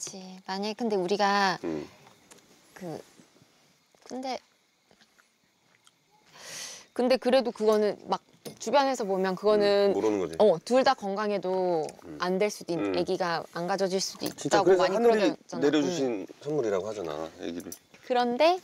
그치. 만약에 근데 우리가 음. 그 근데 근데 그래도 그거는 막 주변에서 보면 그거는 모르는 거지. 어 둘 다 건강해도 안 될 수도 있, 음. 아기가 안 가져질 수도 진짜 있다고 그래서 많이 하늘이 그러잖아. 내려주신 음. 선물이라고 하잖아, 애기를. 그런데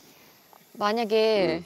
만약에 음.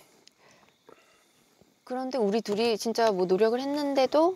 그런데 우리 둘이 진짜 뭐 노력을 했는데도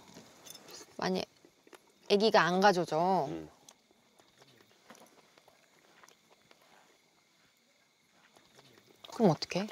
만약 아기가 안 가져져. 음. 그럼 어떡해?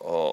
어,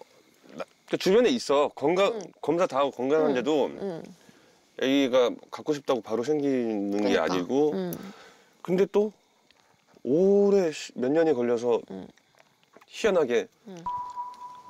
나, 그 주변에 있어. 건강 응. 검사 다 하고 건강한데도 응. 애기가 갖고 싶다고 바로 생기는 게 그러니까. 아니고 응. 근데 또 오래 시- 몇 년이 걸려서 응. 희한하게 응.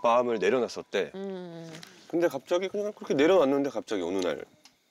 마음을 내려놨었대. 음, 근데 갑자기 그냥 그렇게 내려놨는데 갑자기 어느 날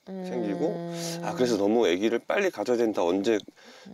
음. 생기고 아 그래서 너무 아기를 빨리 가져야 된다 언제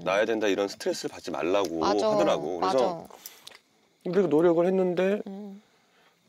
낳아야 된다 이런 스트레스를 받지 말라고 맞아, 하더라고. 그래서. 우리가 노력을 했는데 음,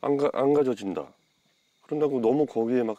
안, 가, 안 가져진다. 그런다고 너무 거기에 막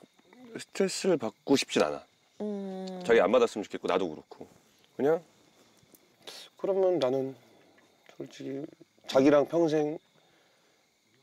스트레스를 받고 싶진 않아. 음. 자기 안 받았으면 좋겠고 나도 그렇고 그냥 그러면 나는 솔직히 자기랑 평생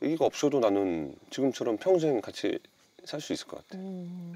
얘기가 없어도 나는 지금처럼 평생 같이 살 수 있을 것 같아. 음.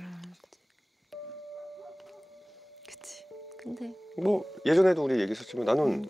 그치. 근데 뭐 예전에도 우리 얘기했었지만 나는 음.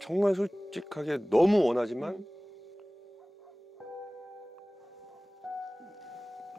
정말 솔직하게 너무 원하지만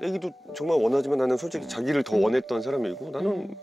애기도 정말 원하지만 나는 솔직히 자기를 더 음. 원했던 사람이고 나는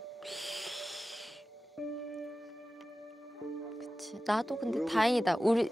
그치. 나도 근데 다행이다. 우리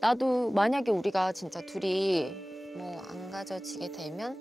나도 만약에 우리가 진짜 둘이 뭐 안 가져지게 되면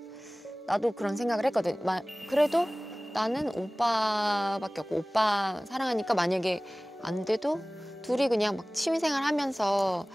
나도 그런 생각을 했거든. 마, 그래도 나는 오빠밖에 없고 오빠 사랑하니까 만약에 안 돼도 둘이 그냥 막 취미생활 하면서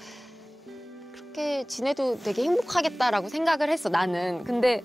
그렇게 지내도 되게 행복하겠다라고 생각을 했어 나는. 근데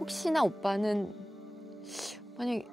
혹시나 오빠는 만약에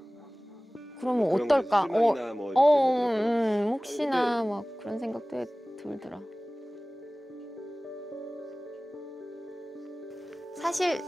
그러면 거 어떨까? 어, 실망이나 뭐 어, 뭐 음. 음, 혹시나 막 그런 생각도 들더라. 사실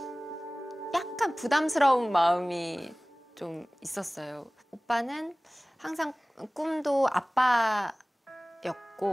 약간 부담스러운 마음이 좀 있었어요. 오빠는 항상 꿈도 아빠였고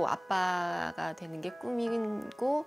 아빠가 되는 게 꿈이고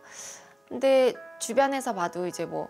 근데 주변에서 봐도 이제 뭐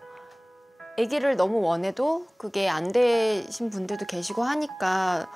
아기를 너무 원해도 그게 안 되신 분들도 계시고 하니까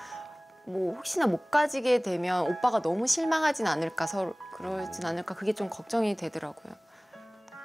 뭐 혹시나 못 가지게 되면 오빠가 너무 실망하진 않을까 서로 그러진 않을까 그게 좀 걱정이 되더라고요.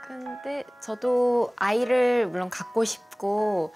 근데 저도 아이를 물론 갖고 싶고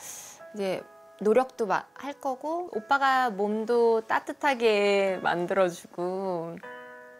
이제 노력도 마- 할 거고 오빠가 몸도 따뜻하게 만들어주고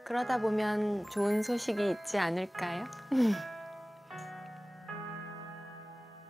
그러다 보면 좋은 소식이 있지 않을까요?